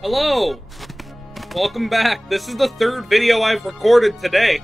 Hello! Welcome back. This is the third video I've recorded today.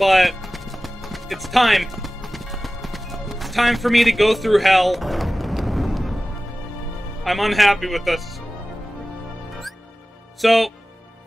But it's time. It's time for me to go through hell. I'm unhappy with this. So,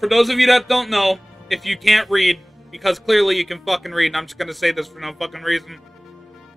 for those of you that don't know, if you can't read, because clearly you can fucking read, and I'm just gonna say this for no fucking reason,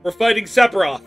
we're fighting Sephiroth.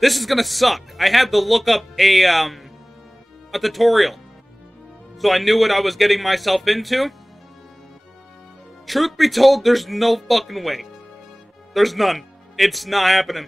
This is gonna suck. I had to look up a, um, a tutorial. So I knew what I was getting myself into. Truth be told, there's no fucking way. There's none. It's not happening.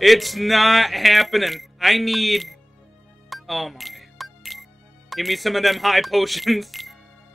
It's not happening. I need... Oh my. Give me some of them high potions.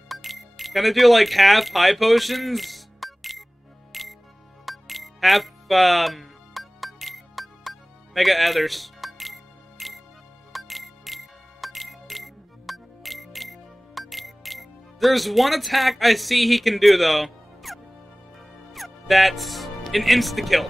Gonna do like half high potions? Half, um... Mega Ethers. There's one attack I see he can do, though. That's an insta-kill.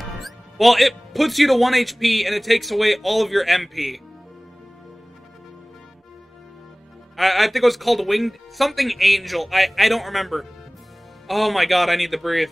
Well, it puts you to 1 HP, and it takes away all of your MP. I, I think it was called Winged... Something Angel. I, I don't remember. Oh my god, I need to breathe.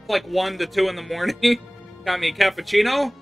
It's like 1 to 2 in the morning. Got me a cappuccino.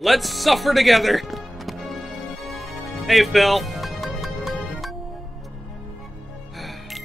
Let's suffer together. Hey, Phil.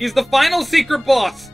He's the final secret boss.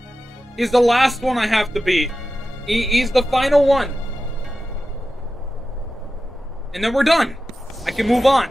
He's the last one I have to beat. He, he's the final one. And then we're done. I can move on.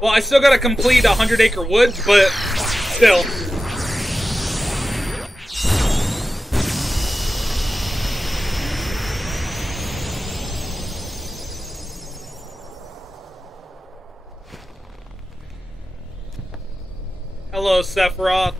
Well, I still gotta complete 100 Acre Woods, but still. Hello, Sephiroth.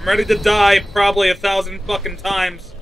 I'm ready to die probably a thousand fucking times.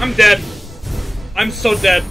I'm dead. I'm so dead.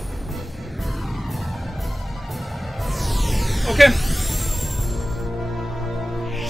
Okay.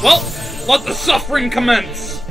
Well, let the suffering commence.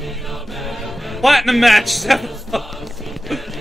Platinum match.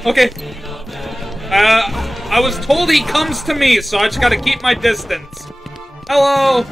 okay. Uh, I was told he comes to me, so I just gotta keep my distance. Hello!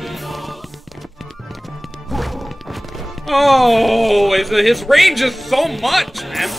Oh, his, his range is so much, man.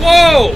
Whoa!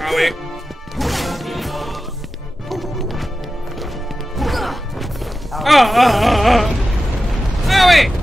Are we? Ah, ah, ah, ah. Owie!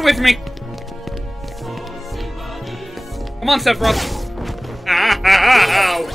Get away from me! Come on, Sephiroth! Ah, ah, ah, ow.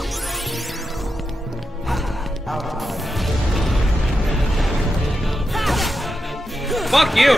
Fuck you!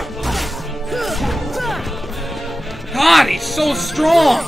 God, he's so strong!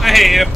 I hate you.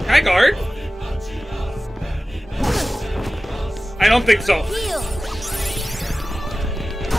Can I guard? Don't think so.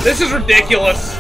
This is ridiculous.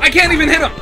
I can't even hit him.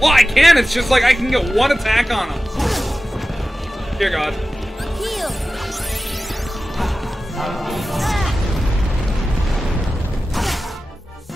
Well, I can. It's just like I can get one attack on him. Dear God.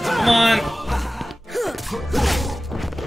Come on.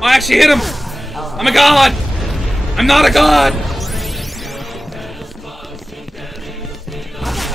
I actually hit him. I'm a god. I'm not a god.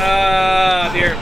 Ah, uh, dear.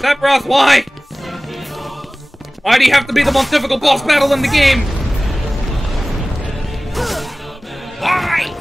Sephiroth, why? Why do you have to be the most difficult boss battle in the game? Why?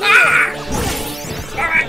Ah! Alright.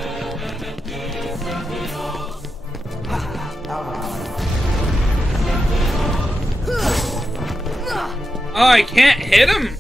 Oh, I can't hit him?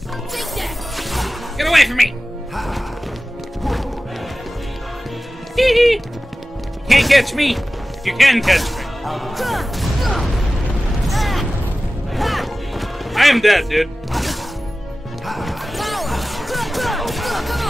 Get away from me! You can't catch me! You can catch me! I am dead, dude.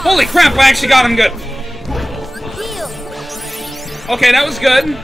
Holy crap, I actually got him good! Okay, that was good.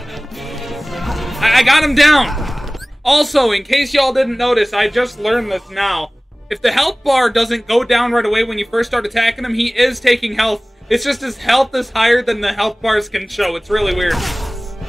I, I got him down. Also, in case y'all didn't notice, I just learned this now. If the health bar doesn't go down right away when you first start attacking him, he is taking health. It's just his health is higher than the health bars can show. It's really weird.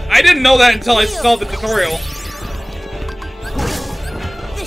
I didn't know that until I saw the tutorial.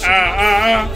Ah, ah.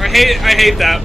I hate I hate that.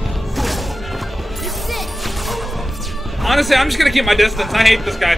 Honestly, I'm just gonna keep my distance. I hate this guy.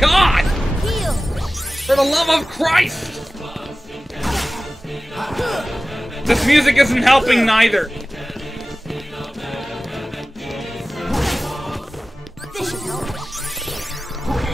God! For the love of Christ! This music isn't helping neither.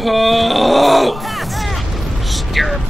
Oh! Stupid!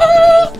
Ah!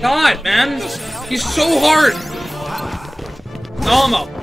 God, man! He's so hard! Almost.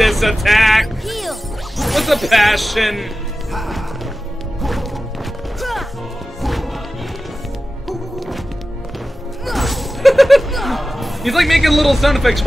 This attack! With a passion! he's like making little sound effects.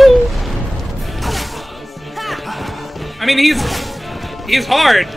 I mean, he's... He's hard.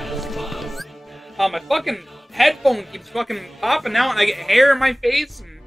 Oh, my fucking headphone keeps fucking popping out and I get hair in my face and...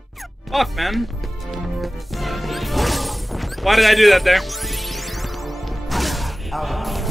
Fuck, man. Why did I do that there? Ah.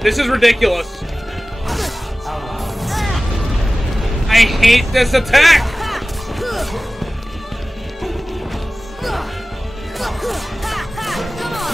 This is ridiculous. I hate this attack!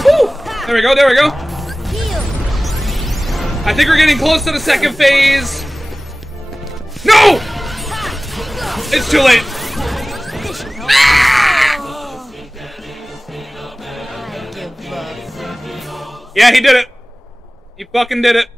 Woo! There we go, there we go. I think we're getting close to the second phase. No! It's too late. Yeah, he did it. He fucking did it.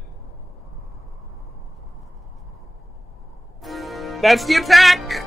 That's the attack!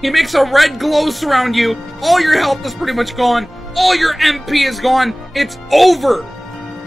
He makes a red glow surround you. All your health is pretty much gone. All your MP is gone. It's over.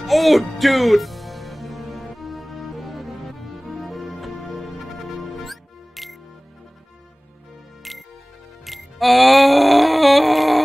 Oh, dude. Oh!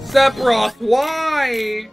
Sephiroth, why?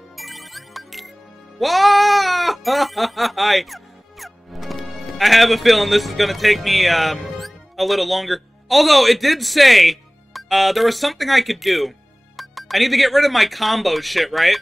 Why? I have a feeling this is going to take me um, a little longer. Although, it did say uh, there was something I could do. I need to get rid of my combo shit, right?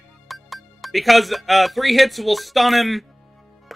Because uh, three hits will stun him,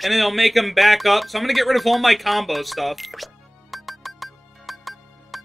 and it'll make him back up. So I'm going to get rid of all my combo stuff.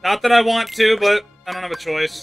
Not that I want to, but I don't have a choice.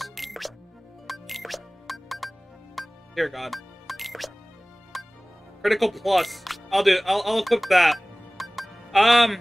Dear God. Critical plus. I'll do. I'll, I'll equip that. Um.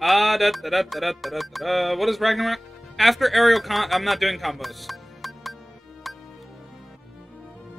Ah, da, da, da, da, da, da, da. What is Ragnarok? After aerial con- I'm not doing combos.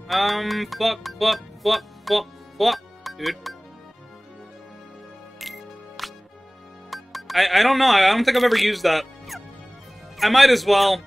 Um, fuck, fuck, fuck, fuck, fuck, dude. I, I don't know. I don't think I've ever used that. I might as well.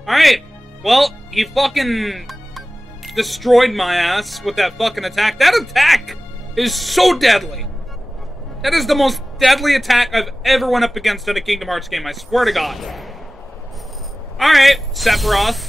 Alright. Well, he fucking destroyed my ass with that fucking attack. That attack is so deadly. That is the most deadly attack I've ever went up against in a Kingdom Hearts game, I swear to God. Alright, Sephiroth.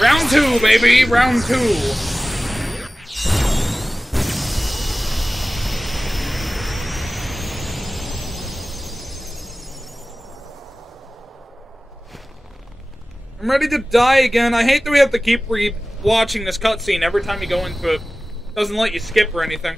Round two, baby, round two. I'm ready to die again. I hate that we have to keep re watching this cutscene every time you go into it. Doesn't let you skip or anything.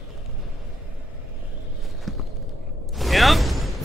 Yep.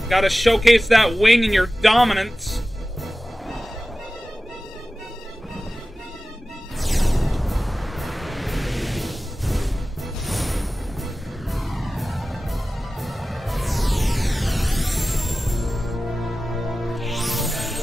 Gotta showcase that wing and your dominance.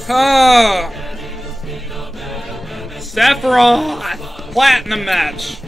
Ah. Sephiroth! Platinum match.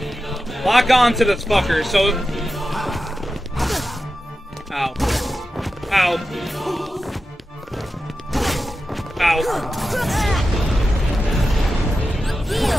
Lock on to this fucker, so... Ow. Ow. Ow.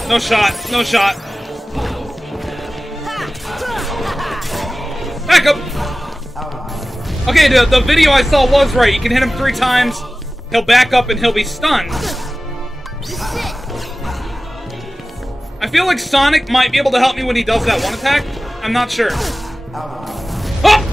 No shot. No shot. Back up! Okay, the, the video I saw was right. You can hit him three times, he'll back up and he'll be stunned. I feel like Sonic might be able to help me when he does that one attack. I'm not sure. Oh!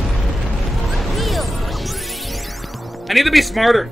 I need to be smarter.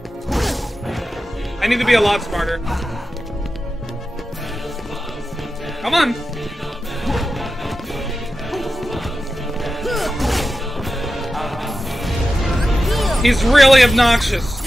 I need to be a lot smarter. Come on. He's really obnoxious.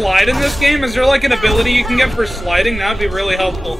Slide in this game? Is there like an ability you can get for sliding? That would be really helpful.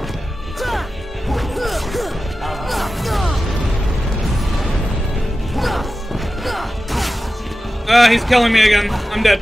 Uh, he's killing me again. I'm dead.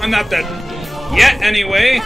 I'm not dead. Yet, anyway.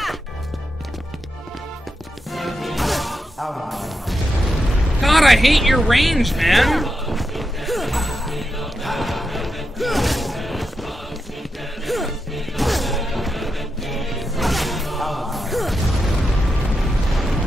God, I hate your range, man.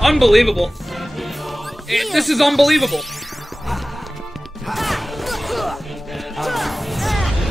Unbelievable. It, this is unbelievable.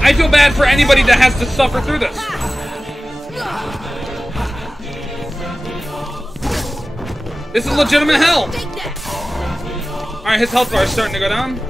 I feel bad for anybody that has to suffer through this. This is legitimate hell. Alright, his health bar is starting to go down.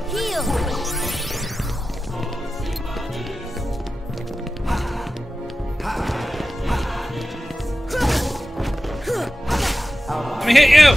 Hit you!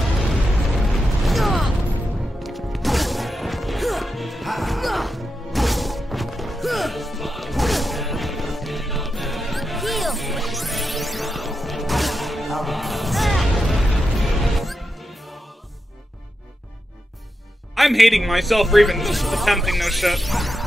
I'm hating myself for even attempting this shit.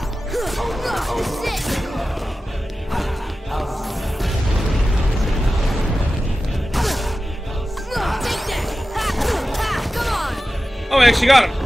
Oh, I actually got him.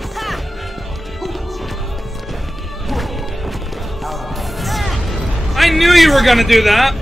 I knew you were gonna do that.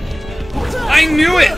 I knew it.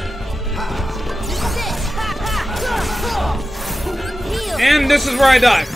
And this is where I die.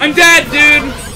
I'm dead, dude.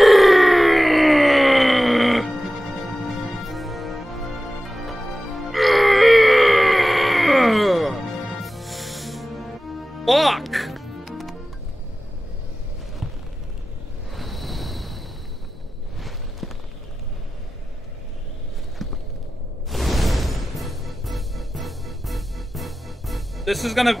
This is gonna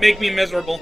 make me miserable.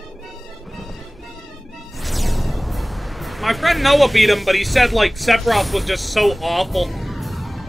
My friend Noah beat him, but he said, like, Sephiroth was just so awful.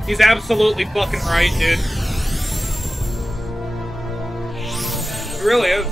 He's absolutely fucking right, dude. He really is.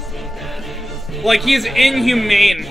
Like, he's inhumane.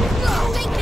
No,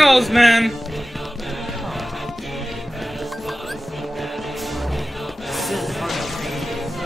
goes, man.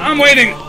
I'm waiting.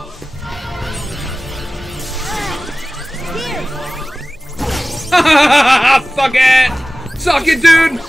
Suck it. Suck it, dude.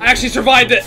I actually survived it.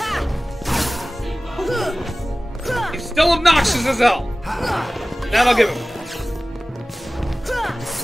He's still obnoxious as hell. That I'll give him.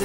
I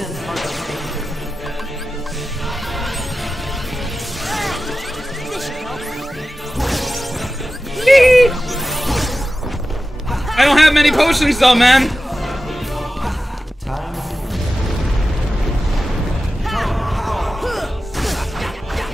don't have many potions though, man.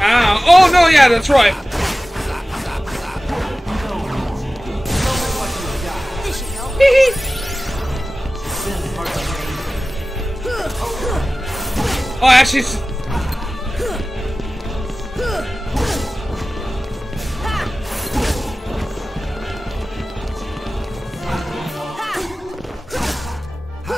Ah, oh no, yeah, that's right. Hee Oh, actually,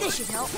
This should help.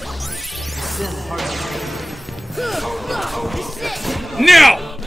No,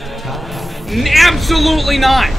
absolutely not.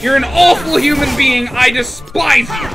You're an awful human being. I despise you.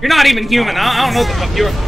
You're not even human. I, I don't know what the fuck you are.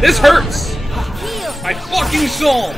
This hurts! My fucking soul!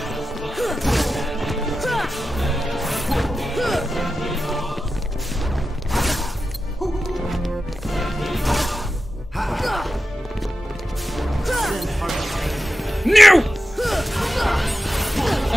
No!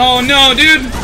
Oh no, dude!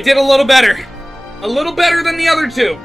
I did a little better. A little better than the other two.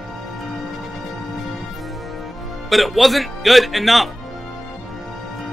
but it wasn't good enough.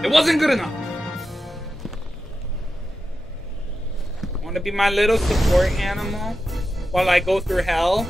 It wasn't good enough. Want to be my little support animal while I go through hell?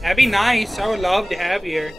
That'd be nice. I would love to have you.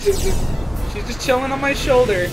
she's, just, she's just chilling on my shoulder.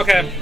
Okay.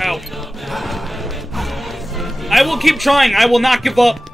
Ow. I will keep trying. I will not give up.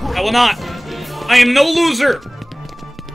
I will not. I am no loser.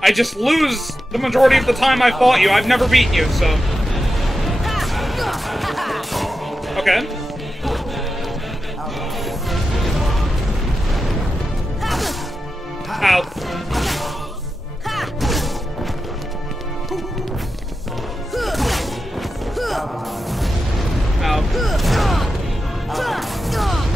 I just lose the majority of the time I fought you. I've never beaten you, so. Okay.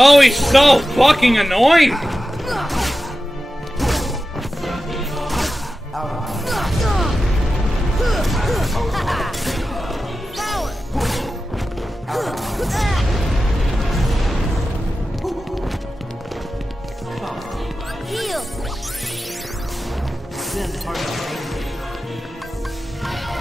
Oh, he's so fucking annoying!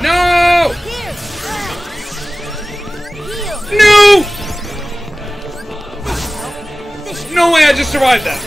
No! No! No way I just survived that.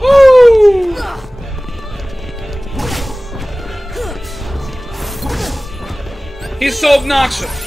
Woo! He's so obnoxious.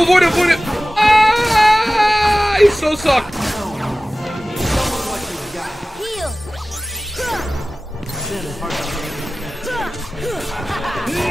Avoid it, avoid it! Ah! He's so sucked.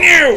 No!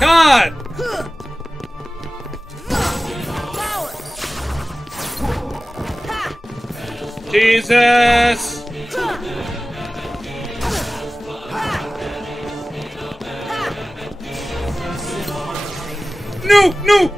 God! Jesus! No, no!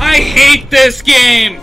I hate this game!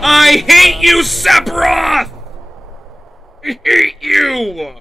I hate you, Sephiroth! I hate you!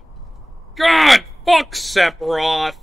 God, fuck Sephiroth!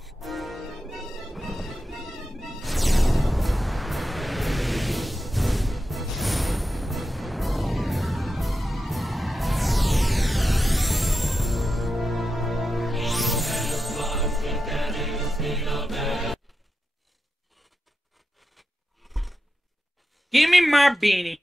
Give me my beanie.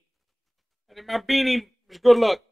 My beanie was good luck.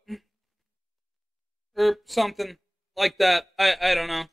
Or something like that. I, I don't know.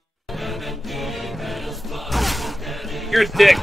You're a dick.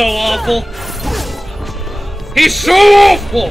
so awful. He's so awful!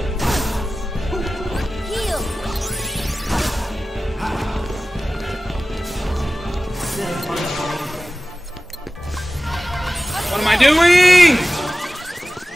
What am I doing?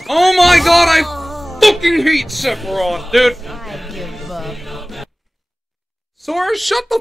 Oh my god, I fucking hate Sephiroth, dude! Sora, shut the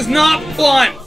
is not fun!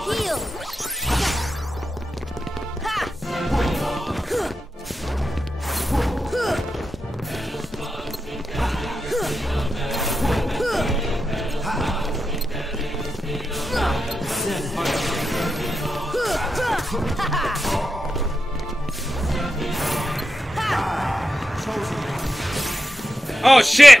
Oh shit!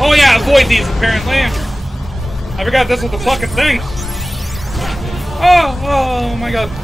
Oh yeah, avoid these apparently. I forgot this was the fucking thing. Oh, oh, oh my god.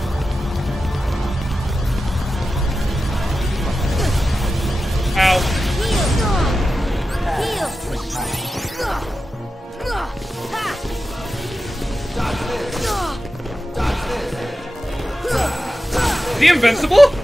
Is he invincible?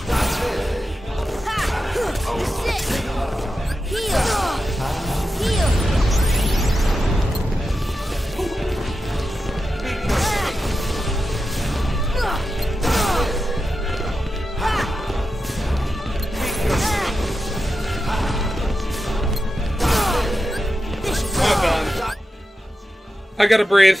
I gotta breathe.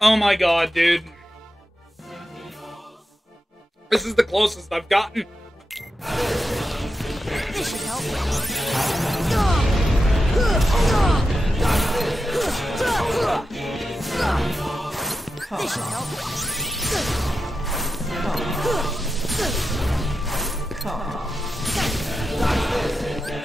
Oh my god, dude. This is the closest I've gotten.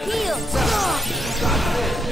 Heal.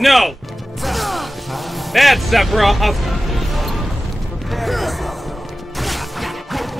No! That's Sephiroth!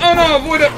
Oh no, avoid it!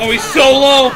Oh, he's so low!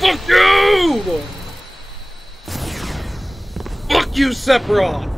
Fuck you! You, Sephiroth!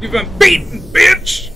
You've been beaten, bitch!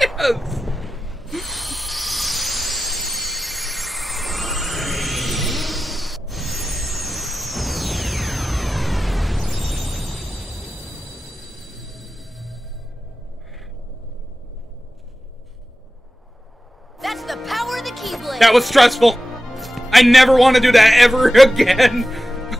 Yes! That's the power of the Keyblade. That was stressful. I never want to do that ever again.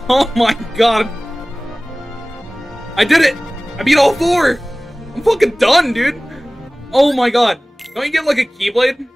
Oh my god. I did it! I beat all four! I'm fucking done, dude! Oh my god. Don't you get like a Keyblade?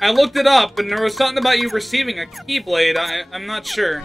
I looked it up, and there was something about you receiving a Keyblade. I, I'm not sure.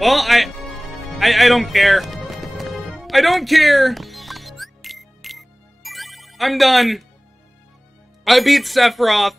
Well, I, I... I don't care. I don't care! I'm done. I beat Sephiroth.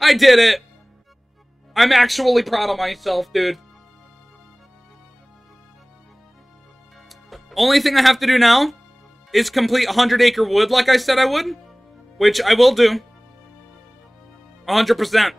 I did it. I'm actually proud of myself, dude. Only thing I have to do now is complete 100 Acre Wood like I said I would, which I will do. 100%.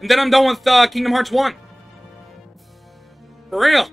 And then I'm done with uh, Kingdom Hearts 1. For real.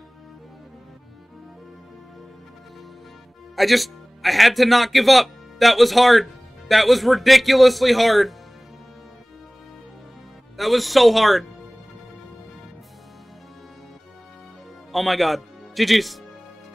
I just, I had to not give up. That was hard. That was ridiculously hard. That was so hard. Oh my god. GG's.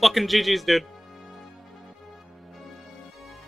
Fucking GG's, dude.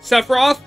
Sephiroth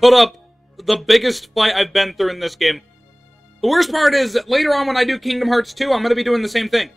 put up the biggest fight I've been through in this game. The worst part is that later on when I do Kingdom Hearts 2, I'm going to be doing the same thing.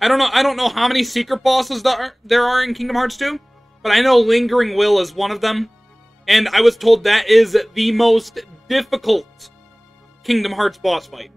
I don't know I don't know how many secret bosses there are, there are in Kingdom Hearts 2, but I know Lingering Will is one of them. And I was told that is the most difficult Kingdom Hearts boss fight.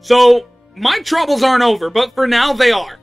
So, my troubles aren't over, but for now they are.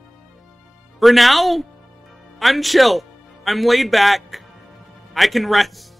For now, I'm chill. I'm laid back. I can rest.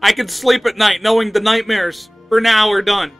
I can sleep at night knowing the nightmares, for now, are done.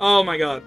Oh my god.